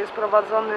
jest prowadzony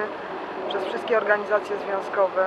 przez wszystkie organizacje związkowe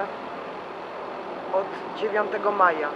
od 9 maja.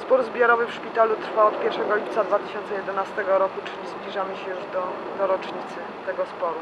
Spór zbiorowy w szpitalu trwa od 1 lipca 2011 roku, czyli zbliżamy się już do, do rocznicy tego sporu.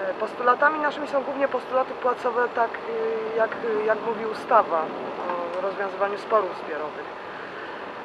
E, Postulatami naszymi są głównie postulaty płacowe, tak y, jak, jak mówi ustawa o rozwiązywaniu sporów zbiorowych.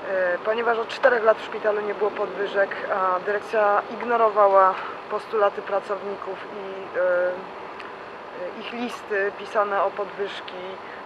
E, Ponieważ od 4 lat w szpitalu nie było podwyżek, a dyrekcja ignorowała postulaty pracowników i e, ich listy pisane o podwyżki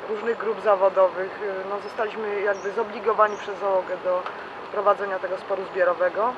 różnych grup zawodowych, e, no zostaliśmy jakby zobligowani przez załogę do prowadzenia tego sporu zbiorowego.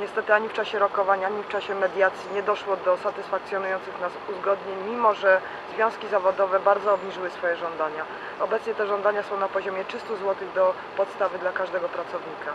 Niestety ani w czasie rokowań, ani w czasie mediacji nie doszło do satysfakcjonujących nas uzgodnień, mimo że związki zawodowe bardzo obniżyły swoje żądania. Obecnie te żądania są na poziomie 300 zł do podstawy dla każdego pracownika.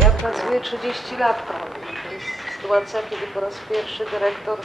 Ja pracuję 30 lat prawie. To jest sytuacja, kiedy po raz pierwszy dyrektor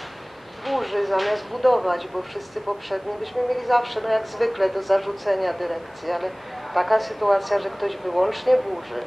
burzy zamiast budować, bo wszyscy poprzedni byśmy mieli zawsze, no jak zwykle, do zarzucenia dyrekcji, ale taka sytuacja, że ktoś wyłącznie burzy,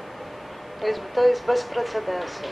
to jest, to jest bez precedensu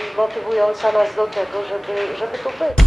i motywująca nas do tego, żeby, żeby tu być.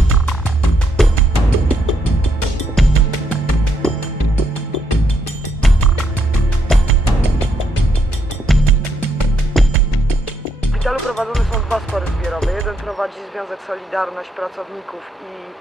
Prowadzone są dwa spory zbiorowe. Jeden prowadzi Związek Solidarność Pracowników i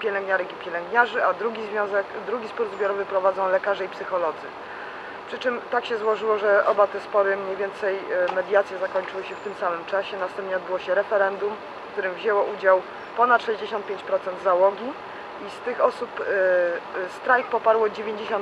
Pielęgniarek i Pielęgniarzy, a drugi, związek, drugi spór zbiorowy prowadzą lekarze i psycholodzy. Przy czym tak się złożyło, że oba te spory, mniej więcej e, mediacje zakończyły się w tym samym czasie. Następnie odbyło się referendum, w którym wzięło udział ponad 65% załogi i z tych osób e, e, strajk poparło 92%,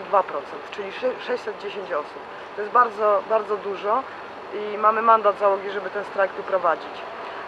czyli sze- 610 osób. To jest bardzo, bardzo dużo i mamy mandat załogi, żeby ten strajk tu prowadzić.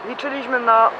Liczyliśmy na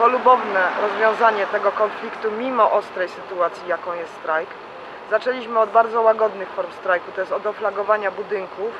polubowne rozwiązanie tego konfliktu mimo ostrej sytuacji, jaką jest strajk. Zaczęliśmy od bardzo łagodnych form strajku, to jest od oflagowania budynków,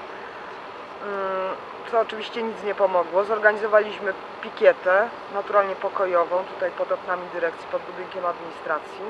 mm, co oczywiście nic nie pomogło. Zorganizowaliśmy pikietę, naturalnie pokojową, tutaj pod oknami dyrekcji, pod budynkiem administracji.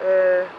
Yy,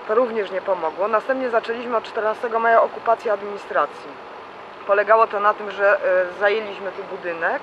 To również nie pomogło. Następnie zaczęliśmy od 14 maja okupację administracji. Polegało to na tym, że e, zajęliśmy tu budynek,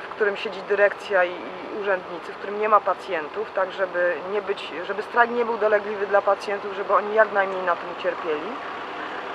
w którym siedzi dyrekcja i, urzędnicy, w którym nie ma pacjentów, tak żeby nie być, żeby strajk nie był dolegliwy dla pacjentów, żeby oni jak najmniej na tym ucierpieli.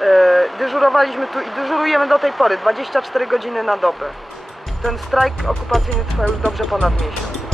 E, Dyżurowaliśmy tu i dyżurujemy do tej pory, 24 godziny na dobę. Ten strajk okupacyjny trwa już dobrze ponad miesiąc.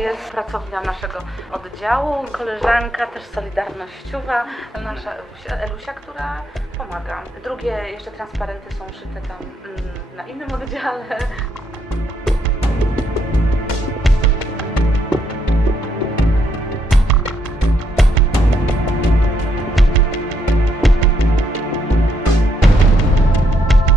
Jest pracownia naszego oddziału, koleżanka też solidarnościowa, nasza Elusia, która pomaga. Drugie jeszcze transparenty są szyte tam mm, na innym oddziale.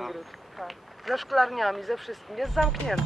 Ogród. Tak. Ze szklarniami, ze wszystkim. Jest zamknięty.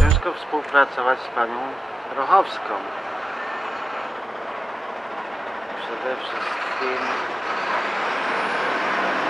Ciężko współpracować z panią Rochowską. Przede wszystkim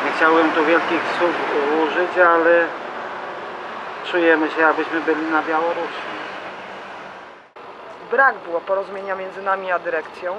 nie chciałbym tu wielkich słów użyć, ale czujemy się, abyśmy byli na Białorusi. Brak było porozumienia między nami a dyrekcją.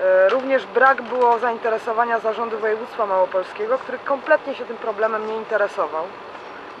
E, Również brak było zainteresowania zarządu województwa małopolskiego, który kompletnie się tym problemem nie interesował.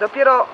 Dopiero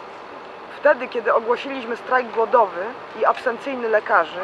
wtedy, kiedy ogłosiliśmy strajk głodowy i absencyjny lekarzy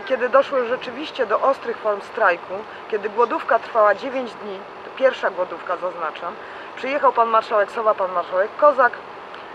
i kiedy doszło rzeczywiście do ostrych form strajku, kiedy głodówka trwała 9 dni, pierwsza głodówka zaznaczam, przyjechał pan marszałek Sowa, pan marszałek Kozak,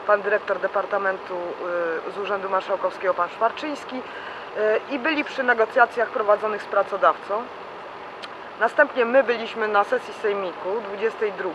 pan dyrektor Departamentu y, z Urzędu Marszałkowskiego, pan Szwarczyński i byli przy negocjacjach prowadzonych z pracodawcą. Następnie my byliśmy na sesji sejmiku 22,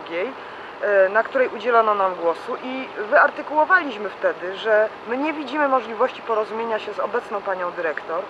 y, na której udzielono nam głosu i wyartykułowaliśmy wtedy, że my nie widzimy możliwości porozumienia się z obecną panią dyrektor.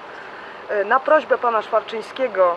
Y, Na prośbę pana Szwarczyńskiego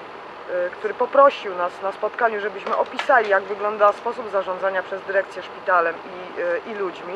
który poprosił nas na spotkaniu, żebyśmy opisali, jak wygląda sposób zarządzania przez dyrekcję szpitalem i, i ludźmi.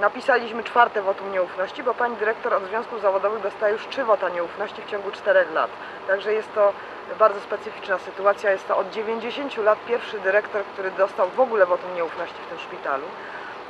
Napisaliśmy czwarte wotum nieufności, bo pani dyrektor od związków zawodowych dostaje już trzy wota nieufności w ciągu czterech lat. Także jest to bardzo specyficzna sytuacja. Jest to od 90 lat pierwszy dyrektor, który dostał w ogóle wotum nieufności w tym szpitalu.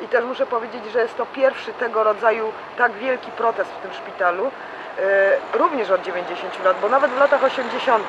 I też muszę powiedzieć, że jest to pierwszy tego rodzaju tak wielki protest w tym szpitalu, e, również od 90 lat, bo nawet w latach 80.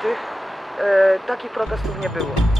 e, takich protestów nie było.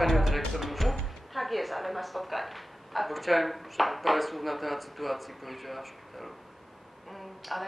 Panią dyrektor już? Tak jest, ale ma spotkanie. Bo chciałem, żeby parę słów na temat sytuacji powiedziała w szpitalu. Mm, Ale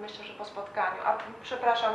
myślę, że po spotkaniu. A przepraszam,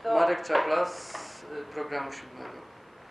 kto Marek Czapla z y, programu siódmego.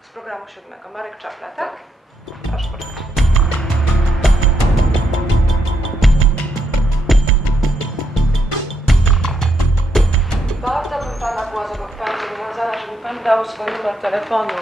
z programu siódmego? Marek Czapla, tak? Proszę poczekać. Bardzo bym Pana była zobo- Pani zobowiązana, żeby Pan dał swój numer telefonu.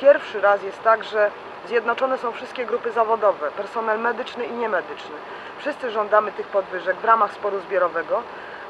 Pierwszy raz jest tak, że zjednoczone są wszystkie grupy zawodowe, personel medyczny i niemedyczny. Wszyscy żądamy tych podwyżek w ramach sporu zbiorowego,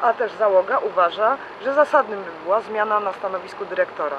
a też załoga uważa, że zasadnym by była zmiana na stanowisku dyrektora.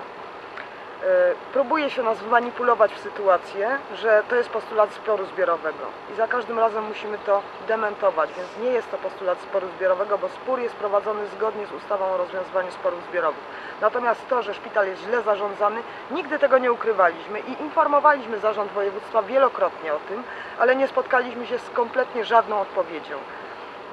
E, Próbuje się nas manipulować w sytuację, że to jest postulat sporu zbiorowego i za każdym razem musimy to dementować, więc nie jest to postulat sporu zbiorowego, bo spór jest prowadzony zgodnie z ustawą o rozwiązywaniu sporów zbiorowych. Natomiast to, że szpital jest źle zarządzany, nigdy tego nie ukrywaliśmy i informowaliśmy zarząd województwa wielokrotnie o tym, ale nie spotkaliśmy się z kompletnie żadną odpowiedzią.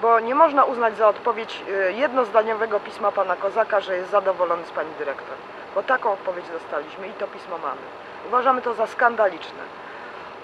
Bo nie można uznać za odpowiedź e, jednozdaniowego pisma pana Kozaka, że jest zadowolony z pani dyrektor. Bo taką odpowiedź dostaliśmy i to pismo mamy. Uważamy to za skandaliczne.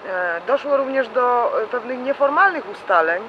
E, Doszło również do e, pewnych nieformalnych ustaleń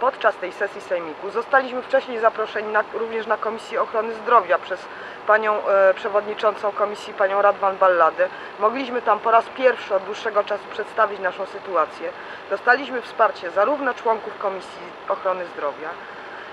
podczas tej sesji sejmiku. Zostaliśmy wcześniej zaproszeni na, również na Komisję Ochrony Zdrowia przez panią e, przewodniczącą komisji, panią Radwan Balladę. Mogliśmy tam po raz pierwszy od dłuższego czasu przedstawić naszą sytuację. Dostaliśmy wsparcie zarówno członków Komisji Ochrony Zdrowia,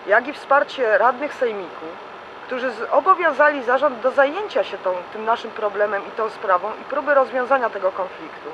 jak i wsparcie radnych sejmiku, którzy zobowiązali zarząd do zajęcia się tą, tym naszym problemem i tą sprawą i próby rozwiązania tego konfliktu.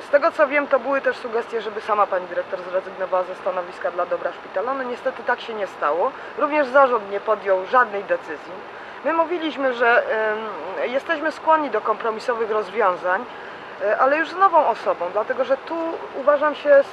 Z tego co wiem, to były też sugestie, żeby sama pani dyrektor zrezygnowała ze stanowiska dla dobra szpitala. No niestety tak się nie stało. Również zarząd nie podjął żadnej decyzji. My mówiliśmy, że em, jesteśmy skłonni do kompromisowych rozwiązań, e, ale już z nową osobą, dlatego że tu uważam się, y,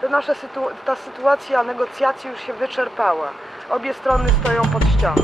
te nasze sytu- ta sytuacja negocjacji już się wyczerpała. Obie strony stoją pod ścianą.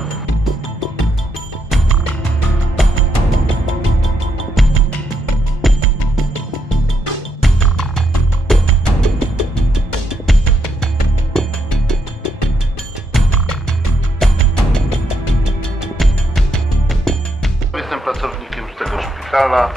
Jestem pracownikiem tego szpitala,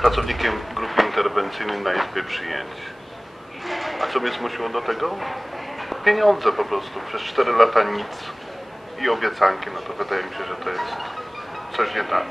pracownikiem grupy interwencyjnej na Izbie Przyjęć. A co mnie zmusiło do tego? Pieniądze po prostu. Przez 4 lata nic i obiecanki, no to wydaje mi się, że to jest coś nie tak.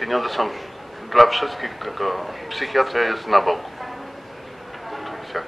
Pieniądze są dla wszystkich, tylko psychiatria jest na boku. To jest jak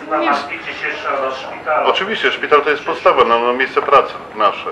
Chyba martwicie się jeszcze o szpitalu. Oczywiście, szpital to jest podstawa, no, no miejsce pracy nasze.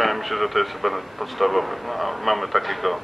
Wydaje mi się, że to jest chyba podstawowe. No, mamy takiego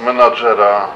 menadżera,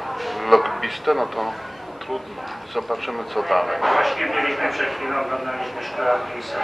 lobbystę, no to trudno. Zobaczymy co dalej. Właśnie byliśmy przed chwilą, oglądaliśmy szkołę Admisa.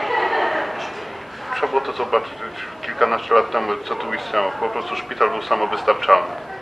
Trzeba było to zobaczyć kilkanaście lat temu, co tu istniało. Po prostu szpital był samowystarczalny.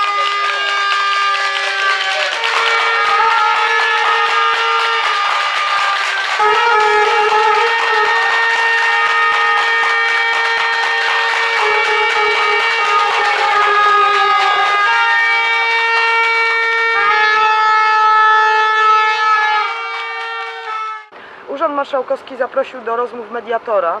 Marszałkowski zaprosił do rozmów mediatora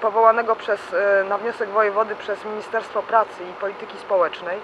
powołanego przez, e, na wniosek wojewody przez Ministerstwo Pracy i Polityki Społecznej.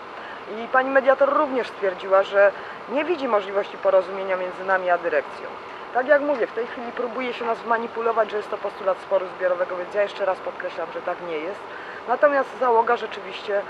I pani mediator również stwierdziła, że nie widzi możliwości porozumienia między nami a dyrekcją. Tak jak mówię, w tej chwili próbuje się nas manipulować, że jest to postulat sporu zbiorowego, więc ja jeszcze raz podkreślam, że tak nie jest. Natomiast załoga rzeczywiście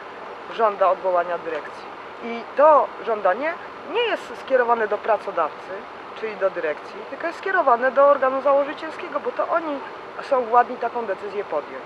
żąda odwołania dyrekcji. I to żądanie nie jest skierowane do pracodawcy, czyli do dyrekcji, tylko jest skierowane do organu założycielskiego, bo to oni są władni taką decyzję podjąć.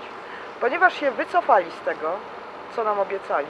Ponieważ się wycofali z tego, co nam obiecali,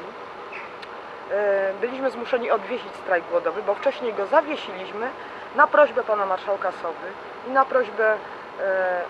e, byliśmy zmuszeni odwiesić strajk głodowy, bo wcześniej go zawiesiliśmy na prośbę pana marszałka Sowy i na prośbę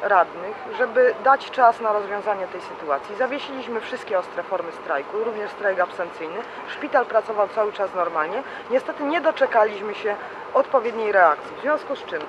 radnych, żeby dać czas na rozwiązanie tej sytuacji. Zawiesiliśmy wszystkie ostre formy strajku, również strajk absencyjny. Szpital pracował cały czas normalnie. Niestety nie doczekaliśmy się odpowiedniej reakcji. W związku z czym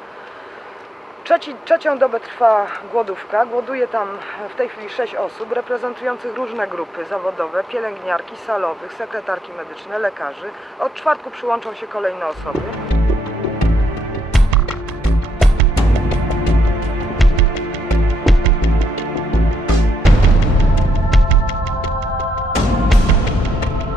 Trzeci, trzecią dobę trwa głodówka. Głoduje tam w tej chwili sześć osób reprezentujących różne grupy zawodowe, pielęgniarki, salowych, sekretarki medyczne, lekarzy. Od czwartku przyłączą się kolejne osoby.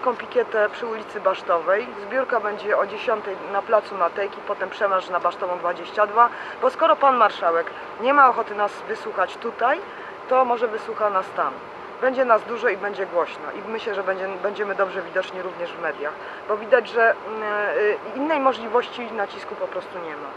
Wielką pikietę przy ulicy Basztowej. Zbiórka będzie o 10 na placu Matejki, potem przemarsz na Basztową 22, bo skoro pan marszałek nie ma ochoty nas wysłuchać tutaj, to może wysłucha nas tam. Będzie nas dużo i będzie głośno i myślę, że będzie, będziemy dobrze widoczni również w mediach, bo widać, że mm, y, innej możliwości nacisku po prostu nie ma.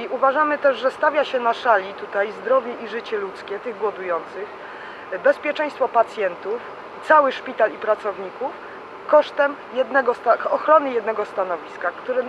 I uważamy też, że stawia się na szali tutaj zdrowie i życie ludzkie tych głodujących, bezpieczeństwo pacjentów, cały szpital i pracowników kosztem jednego ochrony jednego stanowiska, które,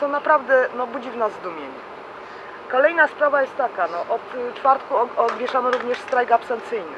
co naprawdę no, budzi w nas zdumienie. Kolejna sprawa jest taka, no, od y, czwartku o- odwieszamy również strajk absencyjny,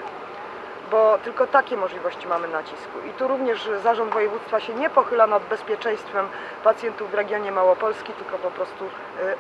bo tylko takie możliwości mamy nacisku. I tu również Zarząd Województwa się nie pochyla nad bezpieczeństwem pacjentów w regionie Małopolski, tylko po prostu y,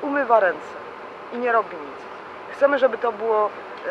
umywa ręce i nie robi nic. Chcemy, żeby to było y,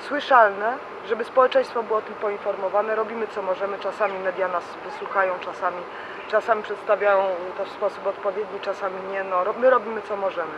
słyszalne, żeby społeczeństwo było o tym poinformowane. Robimy co możemy, czasami media nas wysłuchają, czasami, czasami przedstawiają to w sposób odpowiedni, czasami nie. No, my robimy co możemy,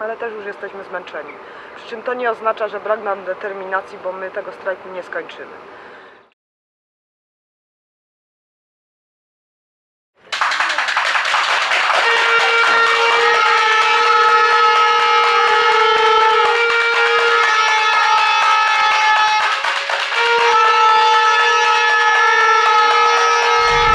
ale też już jesteśmy zmęczeni. Przy czym to nie oznacza, że brak nam determinacji, bo my tego strajku nie skończymy.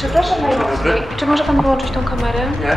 Przepraszam najmocniej. Czy może pan wyłączyć tą kamerę? Nie?